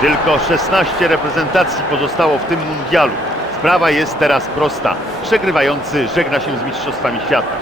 Tylko 16 reprezentacji pozostało w tym mundialu. Sprawa jest teraz prosta. Przegrywający żegna się z Mistrzostwami Świata.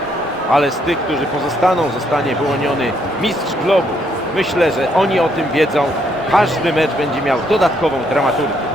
Ale z tych, którzy pozostaną, zostanie wyłoniony mistrz globu. Myślę, że oni o tym wiedzą. Każdy mecz będzie miał dodatkową dramaturgię.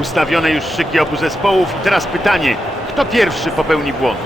Ustawione już szyki obu zespołów teraz pytanie, kto pierwszy popełni błąd?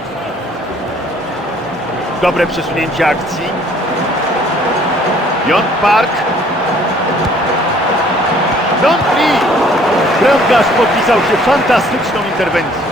Dobre przesunięcie akcji. Jon Park. Don Lee. Bramkarz podpisał się fantastyczną interwencją.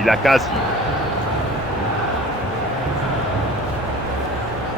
Ilakazi.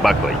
Bakley.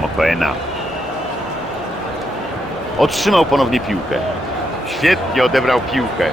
Mokoena. Otrzymał ponownie piłkę. Świetnie odebrał piłkę.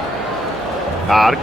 Park.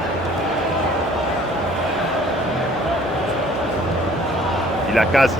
Ilakazi.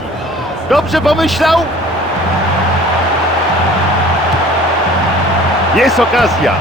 Dobrze pomyślał. Jest okazja.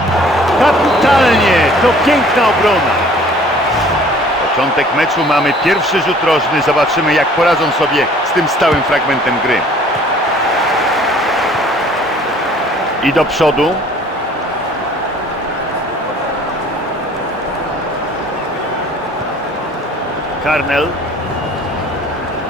Kapitalnie. To piękna obrona. Początek meczu mamy pierwszy rzut rożny. Zobaczymy jak poradzą sobie z tym stałym fragmentem gry. I do przodu. Carnell.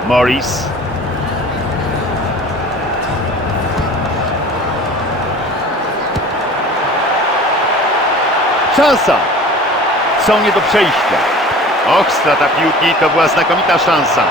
Morris. Szansa! Są nie do przejścia. Och, strata piłki, to była znakomita szansa.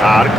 Park.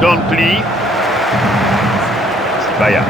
Dontley. Sibaja.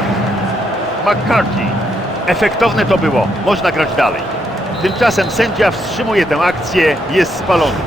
McCarthy. Efektowne to było. Można grać dalej. Tymczasem sędzia wstrzymuje tę akcję. Jest spalony.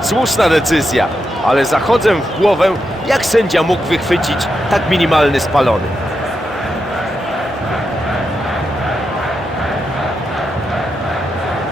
Słuszna decyzja, ale zachodzę w głowę, jak sędzia mógł wychwycić tak minimalny spalony.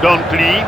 Dontley.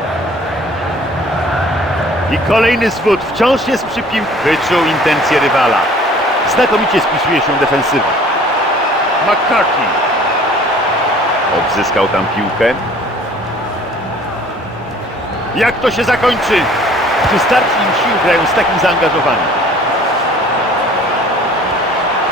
I kolejny zwód. Wciąż jest przy piłce. Wyczuł intencje rywala. Znakomicie spisuje się defensywa. McCarthy. Odzyskał tam piłkę. Jak to się zakończy? Czy starczy im sił grają z takim zaangażowaniem?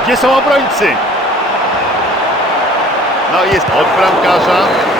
Gdzie są obrońcy? No jest od bramkarza.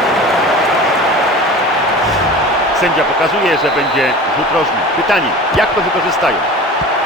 Sędzia pokazuje, że będzie rzut rożny. Pytanie, jak to wykorzystają?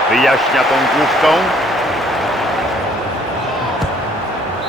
Wyjaśnia tą główką.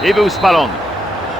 I był spalony.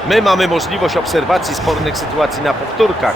My mamy możliwość obserwacji spornych sytuacji na powtórkach.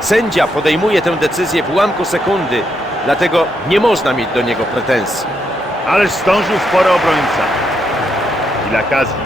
Sędzia podejmuje tę decyzję w ułamku sekundy, dlatego nie można mieć do niego pretensji. Ależ zdążył w porę obrońca. Ilakazi.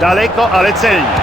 Daleko, ale celnie.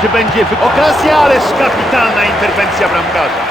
Czy będzie okazja, ależ kapitalna interwencja bramkarza.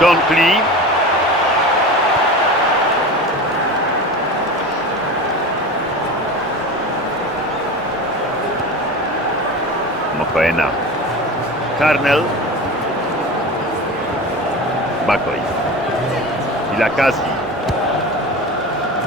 Donkley. Mokoena. Carnell. Bakley. Ilakazi.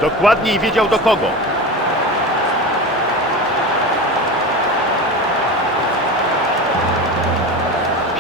Dokładniej wiedział do kogo.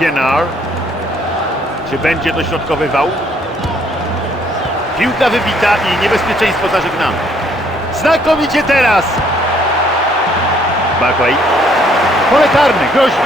Pienar. Czy będzie dośrodkowywał? Piłka wybita i niebezpieczeństwo zażegnane. Znakomicie teraz! Bakley. Pole karne, groźno.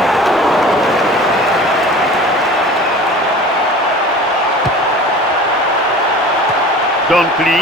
Donkley.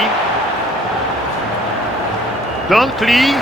Donkley.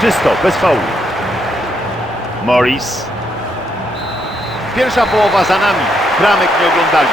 Czysto, bez faulu. Morris. Pierwsza połowa za nami. Bramek nie oglądali.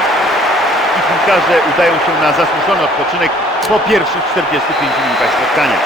I piłkarze udają się na zasłużony odpoczynek po pierwszych 45 minutach spotkania.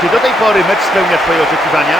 Czy do tej pory mecz spełnia Twoje oczekiwania?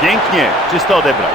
Pięknie, czysto odebrał.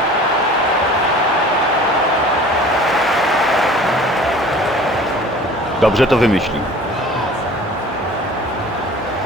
Dobrze to wymyślił.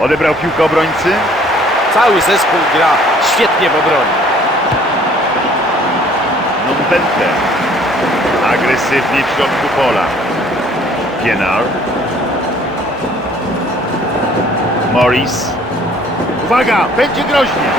Odebrał piłkę obrońcy. Cały zespół gra świetnie w obronie. Numbente. Agresywnie w środku pola. Pienar. Morris. Uwaga, będzie groźnie.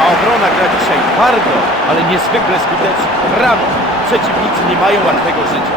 A obrona gra dzisiaj twardo, ale niezwykle skutecznie. Brawo! Przeciwnicy nie mają łatwego życia.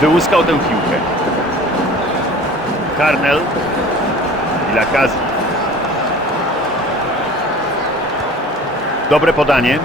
Wyłuskał tę piłkę. Karnel i Lakazi. Dobre podanie.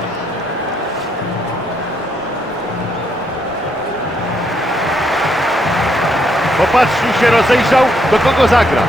Popatrzył się, rozejrzał, do kogo zagra.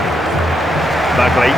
Bagley.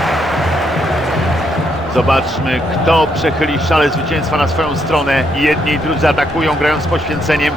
Zobaczmy, kto przechyli szale zwycięstwa na swoją stronę. Jedni i drudzy atakują, grając z poświęceniem.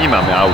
I mamy aut.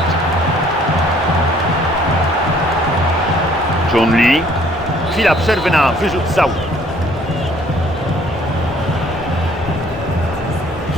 Chun-Li. Chwila przerwy na wyrzut z.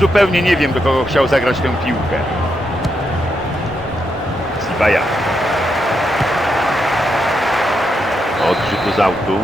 Zupełnie nie wiem, do kogo chciał zagrać tę piłkę. Sibaya. Odrzutu z autu.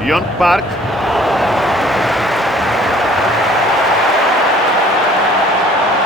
Jon Park.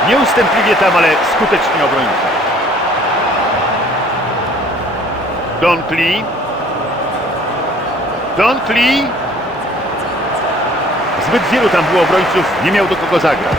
Nieustępliwie tam, ale skutecznie obrońca. Donkli. Donkli. Zbyt wielu tam było obrońców, nie miał do kogo zagrać.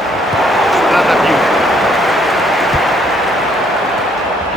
Strata piłki.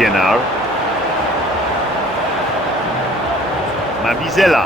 Pienar. Ma Bizela.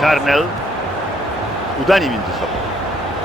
Karnel. Udanie między sobą.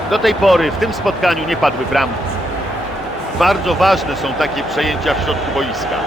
Do tej pory w tym spotkaniu nie padły bramki. Bardzo ważne są takie przejęcia w środku boiska.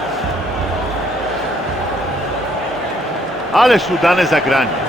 Ależ udane zagranie.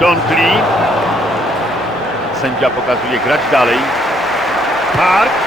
Donkli. Sędzia pokazuje grać dalej. Park.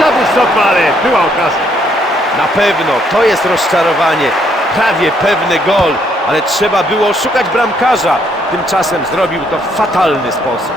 Za wysoko, ale była okazja. Na pewno to jest rozczarowanie. Prawie pewny gol, ale trzeba było szukać bramkarza. Tymczasem zrobił to w fatalny sposób.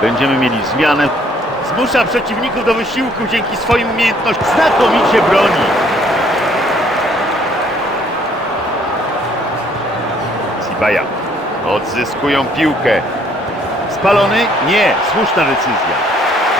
Będziemy mieli zmianę. Zmusza przeciwników do wysiłku dzięki swoim umiejętnościom. Znakomicie broni. Sibaya. Odzyskują piłkę. Spalony? Nie. Słuszna decyzja.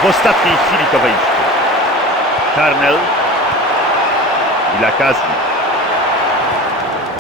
W ostatniej chwili to wejście. Karnel. I Lakazi.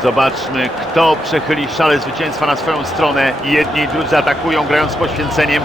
Zobaczmy, kto przechyli szale zwycięstwa na swoją stronę. Jedni i drudzy atakują, grając z poświęceniem.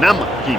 Nam Kim.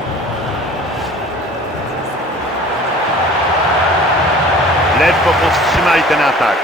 Ledwo powstrzymali ten atak.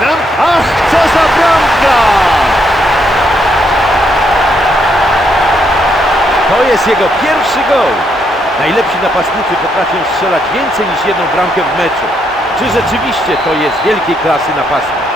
Nam. Ach, co za bramka! To jest jego pierwszy gol. Najlepsi napastnicy potrafią strzelać więcej niż jedną bramkę w meczu. Czy rzeczywiście to jest wielkiej klasy napastnik?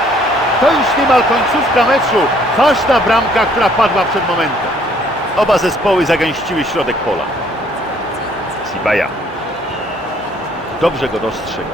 To już niemal końcówka meczu. Ważna bramka, która padła przed momentem. Oba zespoły zagęściły środek pola. Sibaya. Dobrze go dostrzegł.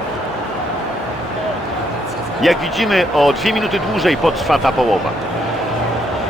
Jak widzimy, o dwie minuty dłużej potrwa ta połowa.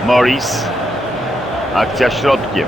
Morris. Akcja środkiem.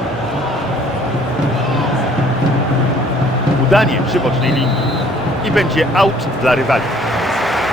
Udanie przy bocznej linii. I będzie out dla rywali.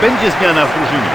Będzie zmiana w drużynie.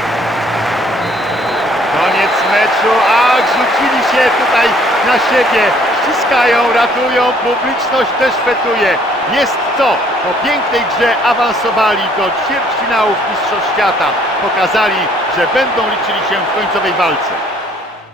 Koniec meczu, a rzucili się tutaj na siebie, ściskają, ratują, publiczność też fetuje. Jest co, po pięknej grze awansowali do ćwierćfinałów Mistrzostw Świata. Pokazali, że będą liczyli się w końcowej walce.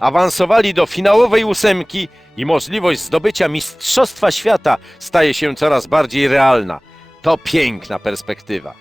Awansowali do finałowej ósemki i możliwość zdobycia Mistrzostwa Świata staje się coraz bardziej realna. To piękna perspektywa.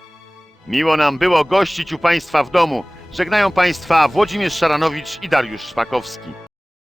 Miło nam było gościć u Państwa w domu. Żegnają Państwa Włodzimierz Szaranowicz i Dariusz Szpakowski.